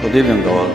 Good evening, all.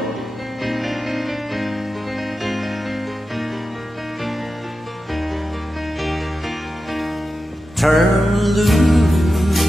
Turn loose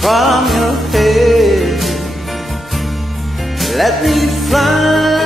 from your head. Let me fly.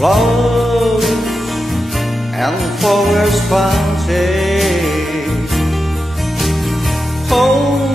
Flowers and forest planting. Hold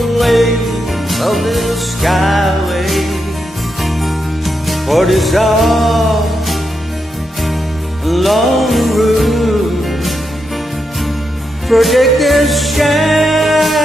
the lanes of the skyway For this all along the route Projected shadows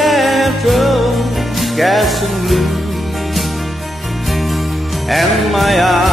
gas and blue And my eyes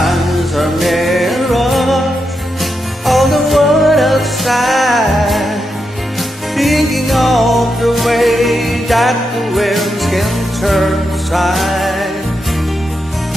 that the winds can turn aside.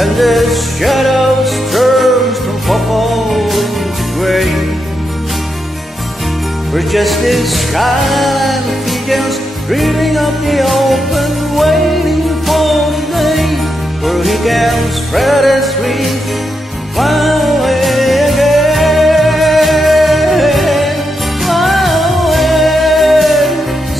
And the shadows turn from purple into gray. We're just this skyline pigeons dreaming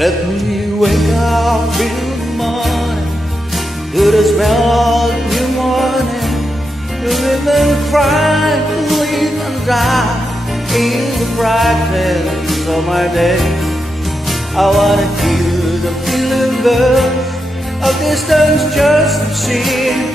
Let me wake up in the morning. To the smell of new morning. To live and cry, to live and die In the brightness of my day. I wanna hear the feeling birds Of distance just obscene.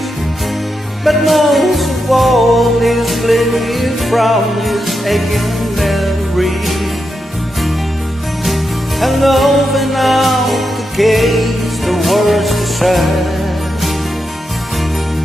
But most of all is living from his aching And over now the gaze the words to shine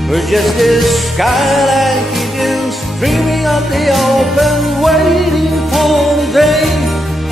We're just this skyline pigeons dreaming of the open Waiting for the day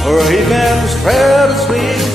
where he can spread his wings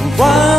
and fly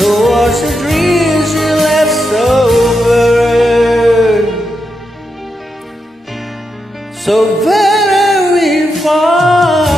Towards the dreams you left so very So very far